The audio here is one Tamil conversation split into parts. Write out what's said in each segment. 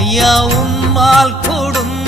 ஐயா உம்மால் கூடும்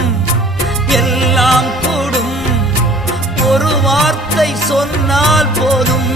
எல்லாம் கூடும். ஒரு வார்த்தை சொன்னால் போதும்.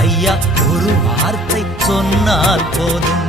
ஐயா ஒரு வார்த்தை சொன்னால் போதும்.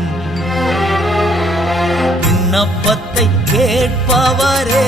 விண்ணப்பத்தை கேட்பவரே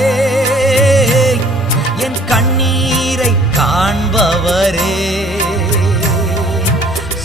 என் கண்ணீரை காண்பவரே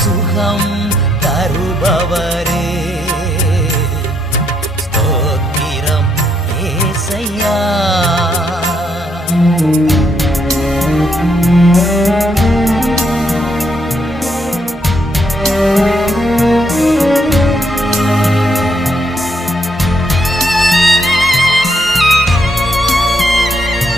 சுகம் தருபவரே. 对呀？